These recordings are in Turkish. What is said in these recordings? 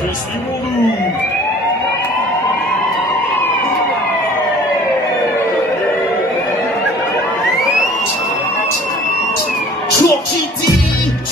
teslim olun. Çok ciddi,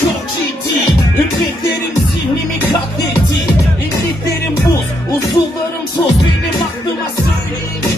çok ciddi. Ümmetlerim zihnimi katletti. İlliklerim buz, usullarım toz. Benim aklıma söyleyin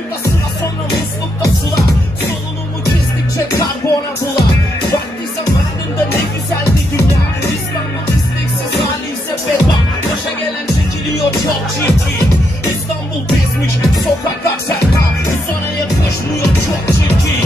Kusmukta sıra sonra muslukta sular Solunumu kestikçe karbona bular Vakti zamanında ne güzeldi dünya. İstanbul isteksiz halimse bedvan Başa gelen çekiliyor çok ciddi. İstanbul bezmiş sokaklar serkan Sana yaklaşmıyor çok ciddi.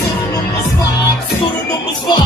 Sorunumuz var, sorunumuz var